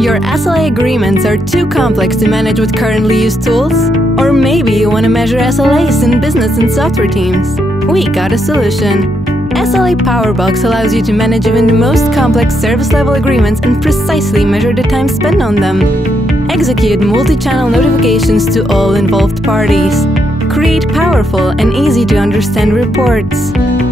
Your SLA agreements are too complex to manage with currently used tools? Or maybe you want to measure SLAs in business and software teams? We got a solution. SLA Powerbox allows you to manage even the most complex service level agreements and precisely measure the time spent on them. Execute multi-channel notifications to all involved parties. Create powerful and easy to understand reports.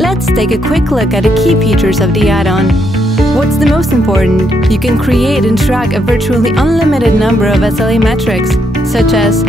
Let's take a quick look at the key features of the add-on. What's the most important? You can create and track a virtually unlimited number of SLA metrics, such as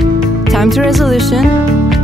time to resolution,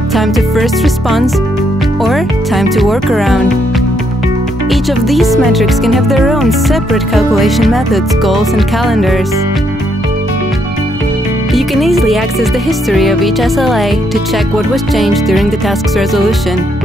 time to first response, or time to workaround. Each of these metrics can have their own separate calculation methods, goals, and calendars. You can easily access the history of each SLA to check what was changed during the task's resolution.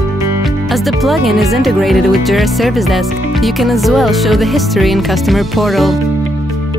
As the plugin is integrated with Jira Service Desk, you can as well show the history in Customer Portal.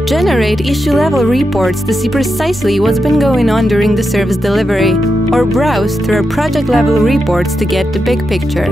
Generate issue-level reports to see precisely what's been going on during the service delivery, or browse through project-level reports to get the big picture.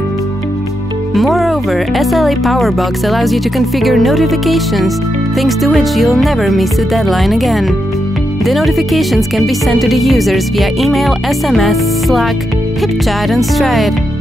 Moreover, SLA Powerbox allows you to configure notifications, thanks to which you'll never miss a deadline again. The notifications can be sent to the users via email, SMS, Slack, HipChat and Stride.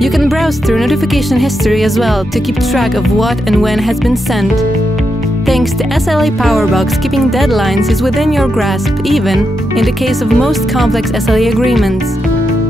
You can browse through notification history as well to keep track of what and when has been sent. Thanks to SLA Powerbox, keeping deadlines is within your grasp, even in the case of most complex SLA agreements.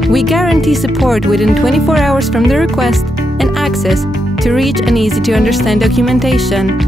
We guarantee support within 24 hours from the request and access to rich and easy to understand documentation.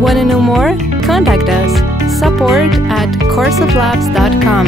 Want to know more? Contact us support at coresoftlabs.com.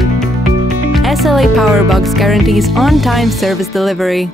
SLA Powerbox guarantees on time service delivery.